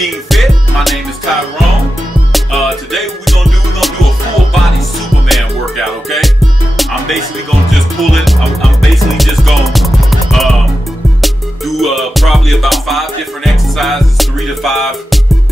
Fit. My name is Tyrone. Uh, today what we're gonna do, we're gonna do a full body Superman workout, okay? I'm basically gonna just pull it, I'm, I'm basically just gonna um, do uh, probably about five different exercises, three to five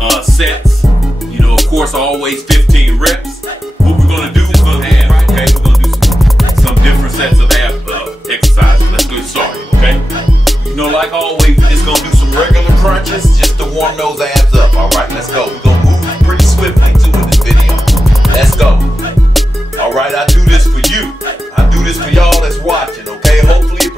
uh, sets. You know, of course, always 15 reps. What we're gonna do is gonna have, okay? We're gonna do some, some different sets of ab uh, exercises. Let's get started, okay? You know, like always, we're just gonna do some regular crunches just warm those abs up. All right, let's go.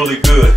Really good.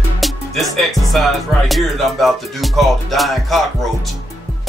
This exercise right here that I'm about to do called the dying cockroach.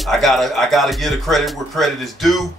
I gotta I gotta give a credit where credit is due.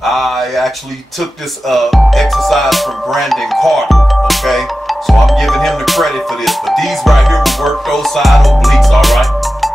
I actually took this uh, exercise from Brandon Carter. Okay, so I'm giving him the credit for this. But these right here will work those side obliques. All right,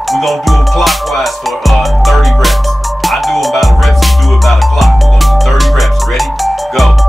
we're gonna do them clockwise for uh, 30 reps. I do them about a reps. You do it about a clock. We're gonna do 30 reps. Ready? Go.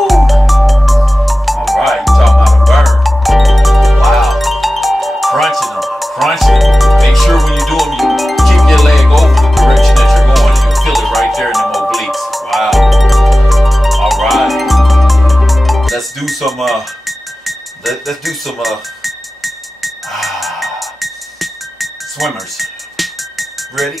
Ready?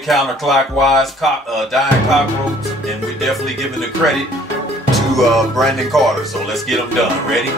counterclockwise, co- uh, dying cockroach, and we're definitely giving the credit to uh, Brandon Carter. So let's get them done. Ready?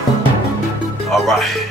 All right.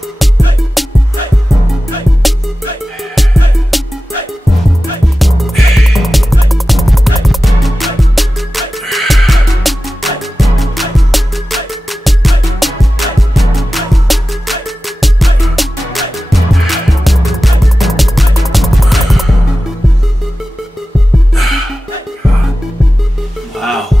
Wow.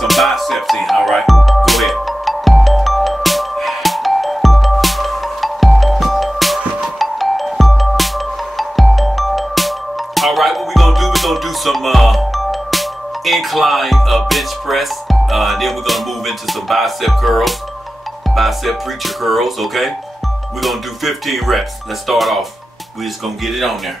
gonna do 15 reps. Let's start off. We just gonna get it on there.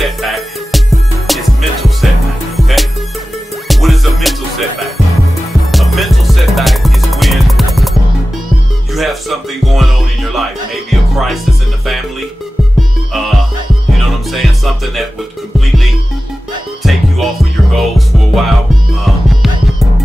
setback is mental setback, okay? What is a mental setback? A mental setback is when you have something going on in your life, maybe a crisis in the family, uh, you know what I'm saying? Something that would completely take you off of your goals for a while. Um,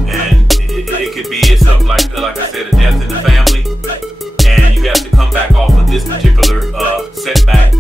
and it, it, could be something like, like I said, a death in the family. And you have to come back off of this particular uh, setback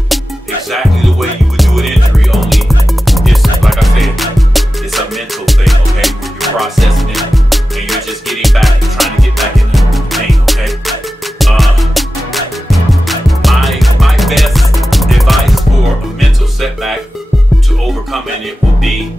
coming it will be.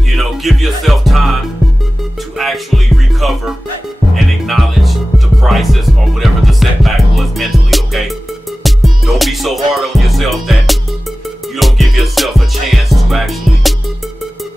You know, give yourself time to actually recover and acknowledge the crisis or whatever the setback was mentally, okay? Don't be so hard on yourself that you don't give yourself a chance to actually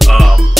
um,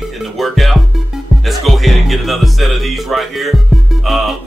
in the workout. Let's go ahead and get another set of these right here. Uh,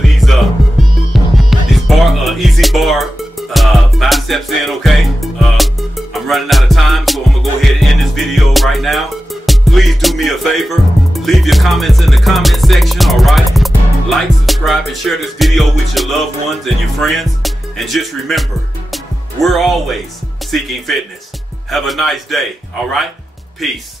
nice day. All right? Peace.